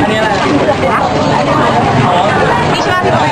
อันนี้อะไรอ๋อ พี่ชอบพี่บอย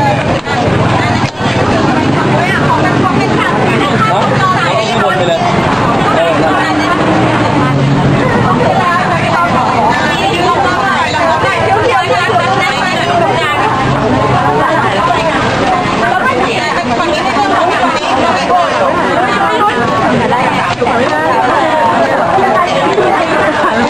อ๋อข้างบนไปเลยเออนั่นแหละ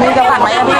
มีจังหวัดไหมอะพี่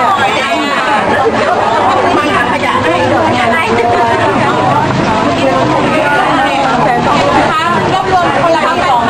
รวบรวมคนละแฟนคลับ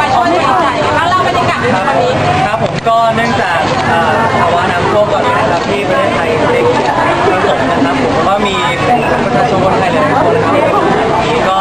มาช่วยในใจแล้วเราบรรยากาศในวันนี้ ครับผมก็เนื่องจากเอ่อภาวะน้ำท่วมก่อนนี้นะครับที่ประเทศไทยเองประสบนะครับผมก็มีประชาชนคนไทยหลายๆคนนะครับนี้ก็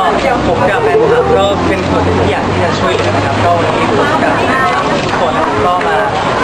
ผมกับแฟนคลับก็เป็นส่วนหนึ่งที่อยากที่จะช่วยเหลือนะครับก็วันนี้ผมกับแฟนคลับทุกคนนะครับก็มา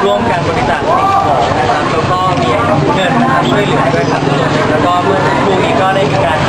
ร่วมกันบริจาคสิ่งของนะครับแล้วก็มีเงินนะครับช่วยเหลือด้วยครับส่วนหนึ่งแล้วก็เมื่อสักครู่นี้ก็ได้มีการ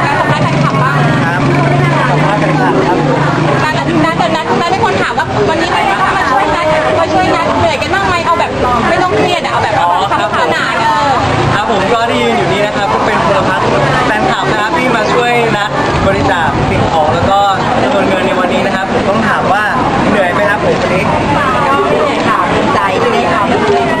มครับผมวันนี้ก็เนื่อยค่ะดีใจที่ได้ทำด้วยกัน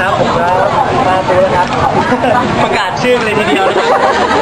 ครับผมก็มาตัวแล้วครับ ประกาศชื่อเลยทีเดียวนะครับ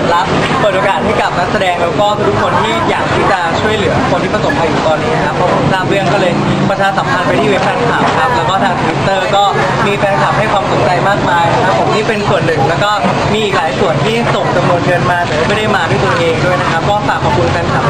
ดรับ เปิดโอกาสให้กับนักแสดงแล้วก็ทุกคนที่อยากที่จะช่วยเหลือคนที่ประสบภัยอยู่ตอนนี้นะครับพอผมทราบเรื่องก็เลยประชาสัมพันธ์ไปที่เว็บแฟนคลับครับแล้วก็ทางทวิตเตอร์ก็มีแฟนคลับให้ความสนใจมากมายนะครับผมนี่เป็นส่วนหนึ่งแล้วก็มีอีกหลายส่วนที่ส่งจำนวนเงินมาแต่ไม่ได้มาด้วยตัวเองด้วยนะครับ ก็ฝากขอบคุณแฟนคลับ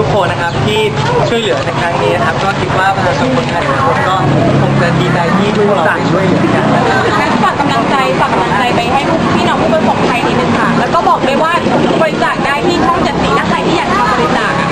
ทุกๆคนนะครับที่ช่วยเหลือในครั้งนี้นะครับ ก็คิดว่าประชาชนคนไทยทุกคนก็คงจะดีใจที่พวกเราได้ช่วยเหลือกันฝากกำลังใจฝากกำลังใจไปให้พี่น้องผู้ประสบภัยนิดนึงค่ะ แล้วก็บอกเลยว่าบริจาคได้ที่ช่องจ็ดสีถ้าใครที่อยากทำบริจาคอะ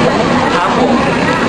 ครับผม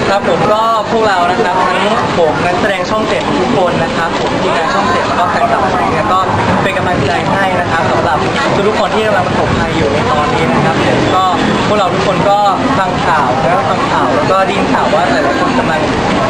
ครับผมก็พวกเรานะครับทั้งผมนักแสดงช่องเจ็ดทุกคนนะครับผมทีมงานช่องเจ็ดแล้วก็แฟนคลับเนี่ยก็เป็นกำลังใจให้นะครับสำหรับทุกๆคนที่กำลังประสบภัยอยู่ในตอนนี้นะครับผมก็พวกเราทุกคนก็ฟังข่าวแล้วก็ฟังข่าวแล้วก็ได้ยินข่าวว่าหลายๆคนกำลัง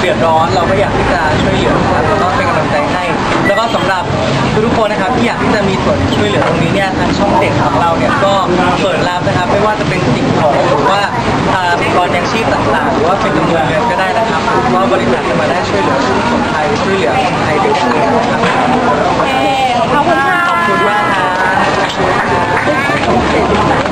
เดือดร้อนเราก็อยากที่จะช่วยเหลือนะครับแล้วก็เป็นกำลังใจให้ แล้วก็สำหรับ ทุกคนนะครับที่อยากที่จะมีส่วนช่วยเหลือตรงนี้เนี่ยทางช่องเด็ดของเราเนี่ยก็เปิดรับนะครับ ไม่ว่าจะเป็นสิ่งของหรือว่าอ่าอุปกรณ์ยังชีพต่างๆ หรือว่าเป็นจำนวนเงินก็ได้นะครับก็บริจาคกันมาได้ช่วยเหลือคนไทยช่วยเหลือคนไทยด้วยกัน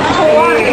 Hawaii.